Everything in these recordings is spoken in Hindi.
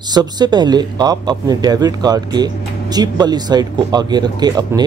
सबसे पहले आप अपने डेबिट कार्ड के चिप वाली साइड को आगे रख के अपने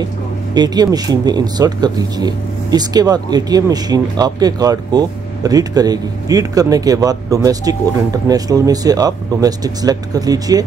एटीएम मशीन में इंसर्ट कर दीजिए। इसके बाद एटीएम मशीन आपके कार्ड को रीड करेगी। रीड करने के बाद डोमेस्टिक और इंटरनेशनल में से आप डोमेस्टिक सेलेक्ट कर लीजिए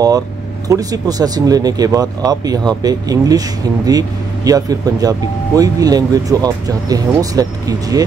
और थोड़ी सी प्रोसेसिंग लेने के बाद आप यहाँ पे इंग्लिश, हिंदी या फिर पंजाबी कोई भी लैंग्वेज जो आप चाहते हैं वो सिलेक्ट कीजिए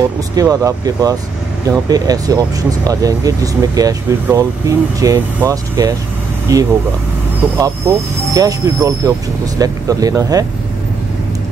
और उसके बाद आपके पास यहाँ पे ऐसे ऑप्शंस आ जाएँगे जिसमें cash withdrawal PIN change fast cash ये होगा। तो आपको कैश विड्रॉल के ऑप्शन को सिलेक्ट कर लेना है।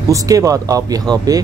उसके बाद आप यहाँ पे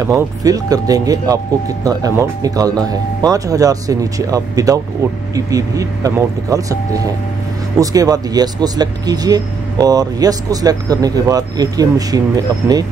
अमाउंट फिल कर देंगे। आपको कितना अमाउंट निकालना है? पाँच हज़ार से नीचे आप विदाउट ओटीपी भी अमाउंट निकाल सकते हैं। उसके बाद येस को सिलेक्ट कीजिए और यस को सिलेक्ट करने के बाद एटीएम मशीन में अपने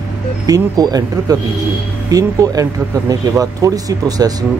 पिन को एंटर कर दीजिए। पिन को एंटर करने के बाद थोड़ी सी प्रोसेसिंग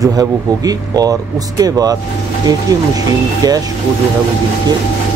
जो है वो होगी और उसके बाद एटीएम मशीन कैश को जो है वो गिन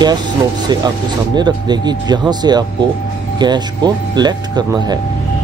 कैश नोट से आपके सामने रख देगी, जहाँ से आपको कैश को कलेक्ट करना है।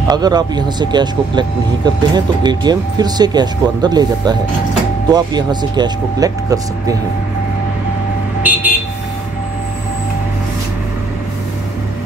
अगर आप यहाँ से कैश को कलेक्ट नहीं करते हैं तो एटीएम फिर से कैश को अंदर ले जाता है। तो आप यहाँ से कैश को कलेक्ट कर सकते हैं।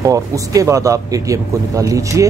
और उसके बाद आप एटीएम को निकाल लीजिए,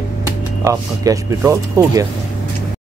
आपका कैश विड्रॉल हो गया।